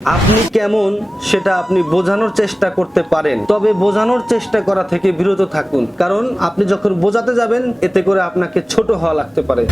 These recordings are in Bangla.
আপনি কেমন সেটা আপনি বোঝানোর চেষ্টা করতে পারেন। তবে বোঝানোর চেষ্টা করা থেকে বিরত থাকুন। কারণ আপনি যখন বোঝাতে যাবেন, এতে করে আপনাকে ছোট হওয়া লাগতে পারে।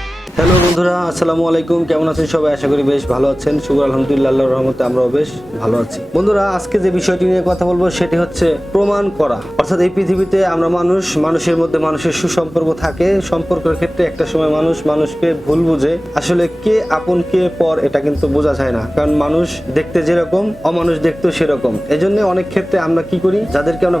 হ্যালো বন্ধুরা, আসসালামু আলাইকুম। কেমন আছেন সবাই? আশা করি বেশ ভালো আছেন। শুক্র, আলহামদুলিল্লাহ রহমতে আমরাও বেশ ভালো আছি। বন্ধুরা, আজকে যে বিষয়টি নিয়ে কথা বলব সেটি হচ্ছে প্রমাণ করা। অর্থাৎ এই পৃথিবীতে আমরা মানুষ, মানুষের মধ্যে মানুষের সুসম্পর্ক থাকে। সম্পর্কের ক্ষেত্রে একটা সময় মানুষ মানুষকে ভুল বুঝে। আসলে কে আপন, কে পর এটা কিন্তু বোঝা যায় না। কারণ মানুষ দেখতে যেরকম, অমানুষ দেখতেও সেরকম। এজন্য অনেক ক্ষেত্রে আমরা কি করি? যাদেরকে আমরা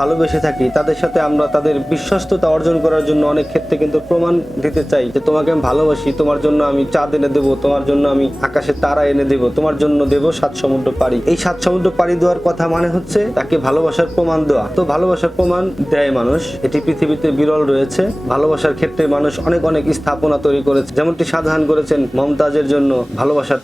ভালোবেসে থাকি, তাদের সাথে আমরা তাদের বিশ্বস্ততা অর্জন করার জন্য অনেক ক্ষেত্রে কিন্তু প্রমাণ দিতে চাই যে তোমাকে আমি ভালোবাসি তোমার জন্য আমি চাঁদ এনে দেবো, তোমার জন্য আমি আকাশে তারা এনে দেবো, তোমার জন্য দেবো সাত সমুদ্র পাড়ি। এই সাত সমুদ্র পাড়ি দেওয়ার কথা মানে হচ্ছে তাকে ভালোবাসার প্রমাণ দেওয়া। তো ভালোবাসার প্রমাণ দেয় মানুষ। এটি পৃথিবীতে বিরল রয়েছে। ভালোবাসার ক্ষেত্রে মানুষ অনেক অনেক স্থাপনা তৈরি করেছে। যেমনটি শাহজাহান করেছেন মমতাজের জন্য ভালোবাসার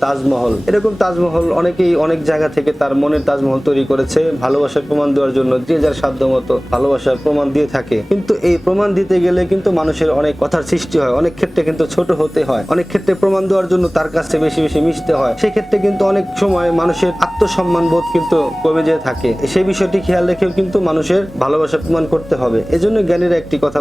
তাজমহল। এরকম তাজমহল অনেকেই অনেক জায়গা থেকে তার মনের তাজমহল তৈরি করেছে ভালোবাসার প্রমাণ দেওয়ার জন্য যে যার সাধ্য মতো ভালোবাসার প্রমাণ দিয়ে থাকে। কিন্তু এই প্রমাণ দিতে গেলে কিন্তু মানুষের অনেক কথার সৃষ্টি হয়। অনেক ক্ষেত্রে কিন্তু ছোট হতে হয়। অনেক ক্ষেত্রে প্রমাণ দেওয়ার জন্য তার কাছে বেশি বেশি মিশতে হয়। সেক্ষেত্রে কিন্তু অনেক সময় মানুষের আত্মসম্মান বোধ কিন্তু কমে যেয়ে থাকে। সেই বিষয়টি খেয়াল রেখেও কিন্তু মানুষের ভালোবাসা প্রমাণ করতে হবে। এজন্য জ্ঞানীরা একটি কথা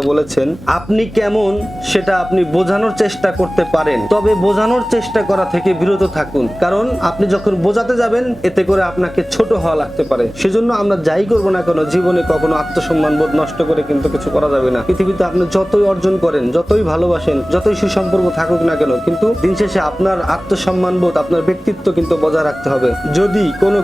বলেছেন, আপনি কেমন সেটা আপনি বোঝানোর চেষ্টা করতে পারেন। তবে বোঝানোর চেষ্টা করা থেকে বিরত থাকুন। কারণ আপনি যখন বোঝাতে যাবেন, এতে করে আপনাকে ছোট হওয়া লাগতে পারে। সেজন্য আমরা যাই করব না কেন, জীবনে কখনো আত্মসম্মান বোধ নষ্ট করে কিন্তু কিছু করা যাবে না। পৃথিবীতে আপনি যতই অর্জন করেন, যতই ভালোবাসেন, যতই সুসম্পর্ক থাকুক না কেন, কিন্তু দিন শেষে আপনার আত্মসম্মান বোধ, আপনার ব্যক্তিত্ব কিন্তু বজায় রাখতে হবে। যদি কোনো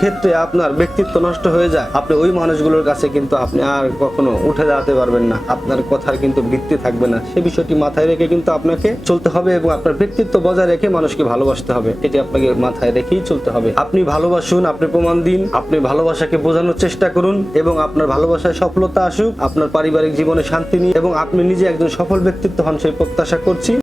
ক্ষেত্রে আপনার ব্যক্তিত্ব নষ্ট হয়ে যায়, আপনি ওই মানুষগুলোর কাছে কিন্তু আপনি আর কখনো উঠে দাঁড়াতে পারবেন না। আপনার কথার কিন্তু ভিত্তি থাকবে না। সে বিষয়টি মাথায় রেখে কিন্তু আপনাকে চলতে হবে এবং আপনার ব্যক্তিত্ব বজায় রেখে মানুষকে ভালোবাসতে হবে। এটি আপনাকে মাথায় রেখেই চলতে হবে। আপনি ভালোবাসুন, আপনি প্রমাণ দিন, আপনি ভালোবাসাকে বোঝানোর চেষ্টা করুন এবং আপনার ভালোবাসায় সফলতা আসুক, আপনার পারিবারিক জীবনে শান্তি নিয়ে এবং আপনি নিজে একজন সফল ব্যক্তিত্ব হন সেই প্রত্যাশা করছি।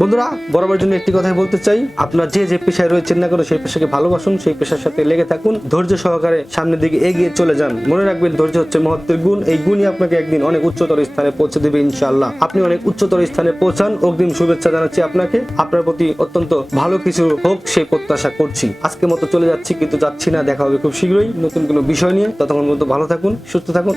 বন্ধুরা বরাবর জন্য একটি কথাই বলতে চাই। আপনার যে যে পেশায় রয়েছেন না কেন, সেই পেশাকে ভালোবাসুন, সেই পেশার সাথে লেগে থাকুন, ধৈর্য সহকারে সামনের দিকে এগিয়ে চলে যান। মনে রাখবেন, ধৈর্য হচ্ছে মহত্বের গুণ। এই গুণই আপনাকে একদিন অনেক উচ্চতর স্থানে পৌঁছে দেবে, ইনশাআল্লাহ। আপনি অনেক উচ্চতর স্থানে পৌঁছান। অগ্রিম শুভেচ্ছা জানাচ্ছি আপনাকে। আপনার প্রতি অত্যন্ত ভালো কিছু হোক, সেই প্রত্যাশা করছি। আজকে মতো চলে যাচ্ছি, কিন্তু যাচ্ছি না। দেখা হবে খুব শীঘ্রই নতুন কোনো বিষয় নিয়ে। ততক্ষণ মতো ভালো থাকুন, সুস্থ থাকুন।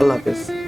আল্লাহ হাফেজ।